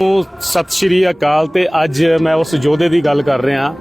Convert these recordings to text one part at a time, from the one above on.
ਉਹ ਸਤਿ ਸ਼੍ਰੀ ਅਕਾਲ ਤੇ ਅੱਜ ਮੈਂ ਉਸ ਯੋਧੇ ਦੀ ਗੱਲ ਕਰ ਰਿਹਾ।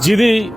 ਜਿਹਦੀ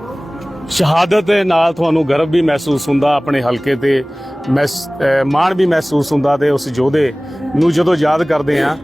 ਸ਼ਹਾਦਤ ਦੇ ਨਾਲ ਤੁਹਾਨੂੰ ਗਰਵ ਵੀ ਮਹਿਸੂਸ ਹੁੰਦਾ, ਆਪਣੇ ਹਲਕੇ ਤੇ ਮਹਿਸ- ਮਾਣ ਵੀ ਮਹਿਸੂਸ ਹੁੰਦਾ ਤੇ ਉਸ ਯੋਧੇ ਨੂੰ ਜਦੋਂ ਯਾਦ ਕਰਦੇ ਆ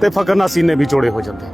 ਤੇ ਫਕਰ ਨਾਲ ਸੀਨੇ ਵੀ ਚੋੜੇ ਹੋ ਜਾਂਦੇ।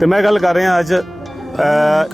ਤੇ ਮੈਂ ਗੱਲ ਕਰ ਰਿਹਾ ਅੱਜ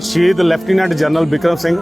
ਸ਼ਹੀਦ ਲੈਫਟੀਨੈਂਟ ਜਨਰਲ ਬਿਕਰਮ ਸਿੰਘ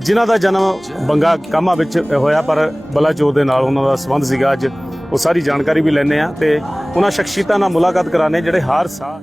ਜਿਨ੍ਹਾਂ ਦਾ ਜਨਮ ਬੰਗਾ ਕਾਮਾ ਵਿੱਚ ਹੋਇਆ, ਪਰ ਬਲਾਚੌਰ ਦੇ ਨਾਲ ਉਹਨਾਂ ਦਾ ਸੰਬੰਧ ਸੀਗਾ ਅੱਜ। ਉਹ ਸਾਰੀ ਜਾਣਕਾਰੀ ਵੀ ਲੈਣੇ ਆ ਤੇ ਉਹਨਾਂ ਸ਼ਖਸੀਅਤਾਂ ਨਾਲ ਮੁਲਾਕਾਤ ਕਰਾਣੇ ਜਿਹੜੇ ਹਰ ਸਾਲ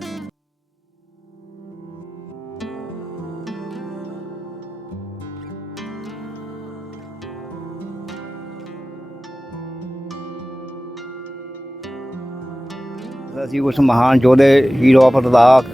ਅਸੀਂ ਉਸ ਮਹਾਨ ਯੋਧੇ ਹੀਰੋ ਆਫ ਲਦਾਖ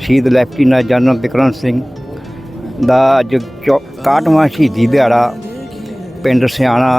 ਸ਼ਹੀਦ ਲੈਫਟੀਨੈਂਟ ਜਨਰਲ ਵਿਕਰਮ ਸਿੰਘ ਦਾ ਅੱਜ 61ਵਾਂ ਸ਼ਹੀਦੀ ਦਿਹਾੜਾ ਪਿੰਡ ਸਿਆਣਾ,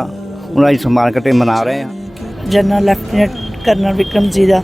ਉਹਨਾਂ ਦੀ ਸਮਾਰਕ ਤੇ ਮਨਾ ਰਹੇ ਹਾਂ। ਜਨਰਲ ਲੈਫਟੀਨੈਂਟ ਕਰਨਲ ਵਿਕਰਮ ਜੀ ਦਾ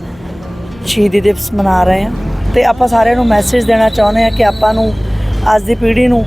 ਸ਼ਹੀਦੀ ਦਿਵਸ ਮਨਾ ਰਹੇ ਹਾਂ। ਤੇ ਆਪਾਂ ਸਾਰਿਆਂ ਨੂੰ ਮੈਸੇਜ ਦੇਣਾ ਚਾਹੁੰਦੇ ਹਾਂ ਕਿ ਆਪਾਂ ਨੂੰ ਅੱਜ ਦੀ ਪੀੜ੍ਹੀ ਨੂੰ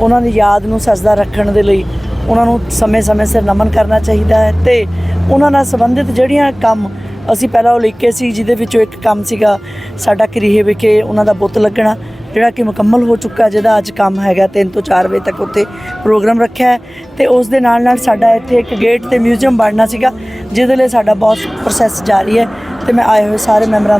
ਉਹਨਾਂ ਦੀ ਯਾਦ ਨੂੰ ਸਜਦਾ ਰੱਖਣ ਦੇ ਲਈ ਉਹਨਾਂ ਨੂੰ ਸਮੇਂ-ਸਮੇਂ ਸਿਰ ਨਮਨ ਕਰਨਾ ਚਾਹੀਦਾ ਹੈ ਤੇ ਉਹਨਾਂ ਨਾਲ ਸੰਬੰਧਿਤ ਜਿਹੜੀਆਂ ਕੰਮ ਅਸੀਂ ਪਹਿਲਾਂ ਉਲੀਕੇ ਸੀ, ਜਿਹਦੇ ਵਿੱਚੋਂ ਇੱਕ ਕੰਮ ਸੀਗਾ ਸਾਡਾ ਕਰੀਹੇ ਵਿਖੇ ਉਹਨਾਂ ਦਾ ਬੁੱਤ ਲੱਗਣਾ। ਜਿਹੜਾ ਕਿ ਮੁਕੰਮਲ ਹੋ ਚੁੱਕਾ ਜਿਹਦਾ ਅੱਜ ਕੰਮ ਹੈਗਾ 3 ਤੋਂ 4 ਵਜੇ ਤੱਕ ਉੱਥੇ ਪ੍ਰੋਗਰਾਮ ਰੱਖਿਆ ਹੈ। ਤੇ ਉਸ ਦੇ ਨਾਲ ਨਾਲ ਸਾਡਾ ਇੱਥੇ ਇੱਕ ਗੇਟ ਤੇ ਮਿਊਜ਼ੀਅਮ ਬਣਨਾ ਸੀਗਾ, ਜਿਹਦੇ ਲਈ ਸਾਡਾ ਬਹੁਤ ਪ੍ਰੋਸੈਸ ਜਾਰੀ ਹੈ। ਤੇ ਮੈਂ ਆਏ ਹੋਏ ਸਾਰੇ ਮੈਂਬਰਾਂ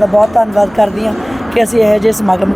ਦਾ ਬਹੁਤ ਧੰਨਵਾਦ ਕਰਦੀ ਹਾਂ ਕਿ ਅਸੀਂ ਇਹੋ ਜਿਹੇ ਸਮਾਗਮ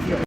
situación.